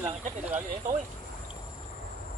Là chết thì được rồi để túi.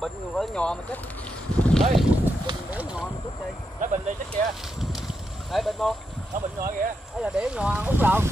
bình ở nhò mà chết Ê, bình để nhò mà chết đi lấy bình đi chết kìa. để bình một Nó bình rồi kìa. hay là để nhò út lộn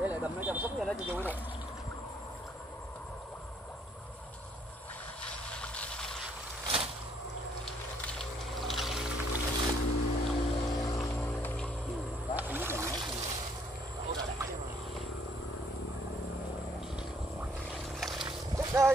để lại đầm nó trong súng cho nó cho vui nè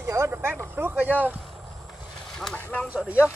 Chết ơi, giờ bác đọc trước coi chứ. Mà mẹ nó không sợ đi chứ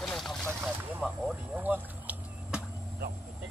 Cái này không phải là đĩa mà ổ đĩa quá. Rộng cái chết.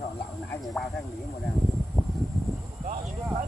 Rồi lậu nãy giờ tao thấy điểm mà đang Có gì hết.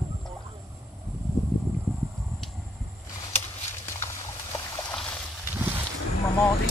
mà mò đi.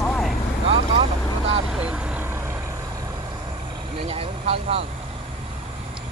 Có hàng. Có có ta đi liền nhẹ nhàng cũng thân hơn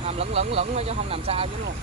nằm lẫn lẫn lẫn chứ không làm sao chứ luôn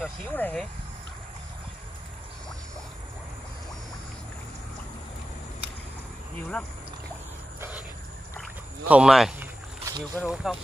Cho xíu này hả? Nhiều lắm. thùng này Nhiều cái rô không?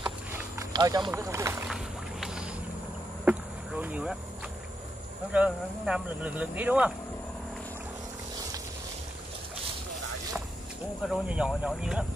Ờ trong mình cái thùng đi. Rô nhiều đó. Nó rơ năm lừng lừng lừng tí đúng không? Ủa, cái rô nhỏ nhỏ nhỏ nhiều lắm.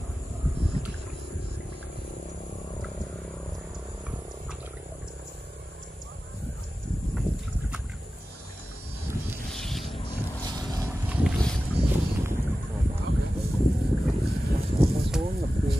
Xuống ngập đi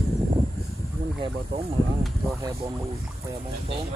Mình hè bò tốn mà ăn Rồi hè bò mù Hè bò tốn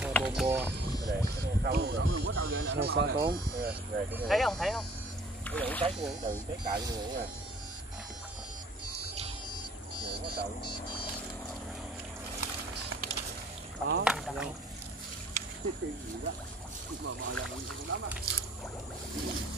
Hè bò bò Hè sao tốn Thấy không? Thấy không? Cái đừng trái cái đừng trái cạn như vậy nè Nhiều quá trời. Đó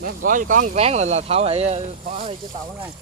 Nó có có con ráng là là thao lại khóa đi chứ tàu này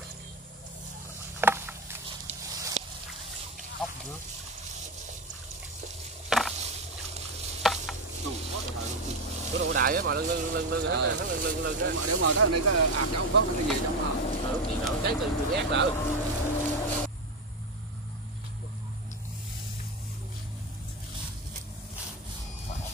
Cái đại á mà lưng lưng lưng lưng hết lưng lưng lưng lưng á. nếu mà đó này có ạc cháu phớt nó về trong đó Ừ, thì nó trái từ từ ghét lỡ.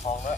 Còn đó.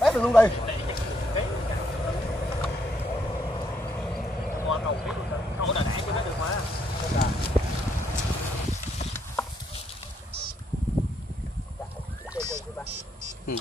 Bét được luôn đi. Qua cầu biết luôn. Ổ đà đạn cho nó được mà. Cái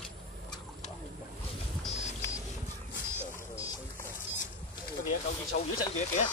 gì đâu gì sâu dữ sao kìa kìa.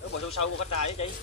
Cái bò sâu sâu của khách trai đấy chị.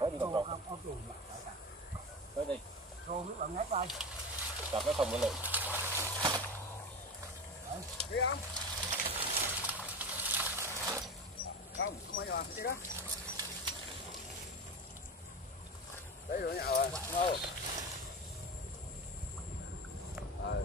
Có đi đâu? Tới đi. Rô nước bạn ngát đây Đập nó không có lực đi không không không ai đi đó đấy rồi nhậu rồi ngô ờ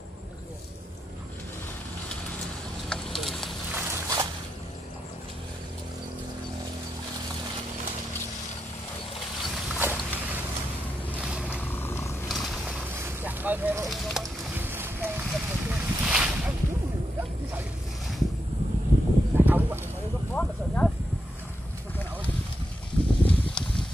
Coi theo rồi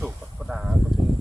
Chủ có có đà có tiền.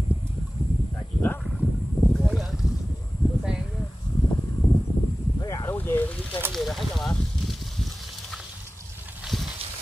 Đà nhiều lắm. Nó gà đâu có về, là hết rồi mà.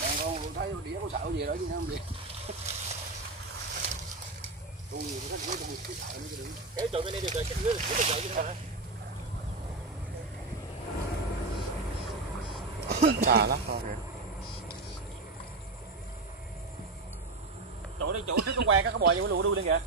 Đàn con thấy đĩa con sợ gì đó chứ không gì tôi nhiều cái đĩa tôi cái sợ nữa chứ đừng Cái chỗ bên đây được rồi, cái nữa là được rồi chứ hả trà lắc thôi kìa Chỗ đi chỗ trước có que các cái bò vô lùa đuôi lên kìa.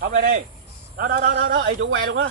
Không đây đi. Đó đó đó đó đó, y chủ que luôn á.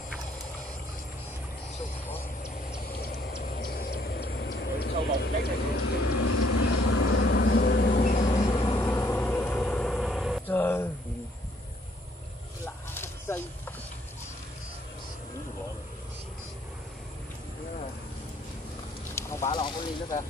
bả lon có ly nữa kìa.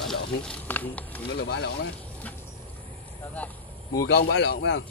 Bả lộn nó là bả lộn á. Mùi con bả lộn phải không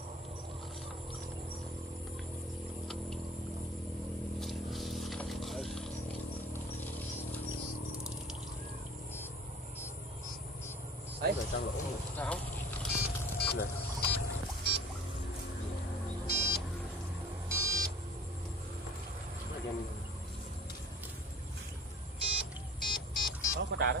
đó có trà đó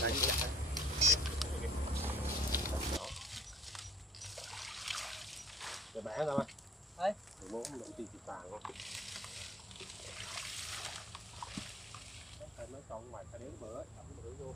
trà gì chặt Rồi bẻ ra mà. Đấy. Rồi không động tiền thì tàn không. Phải mấy con ngoài ta đến bữa, ẩm bữa vô.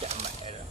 ngậm như nó lấy chạy đi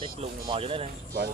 chết luôn mò cho đấy đây. Rồi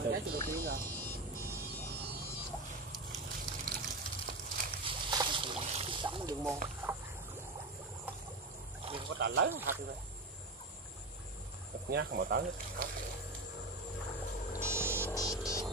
sẵn đường mòn nhưng có trà lớn thật rồi nhát mà tới hết.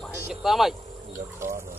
phải giật ta mày. Được to rồi.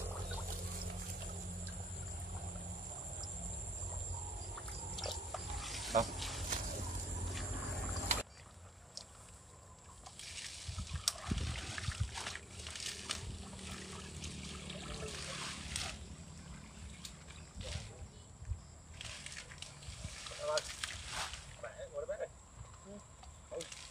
chim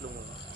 弄。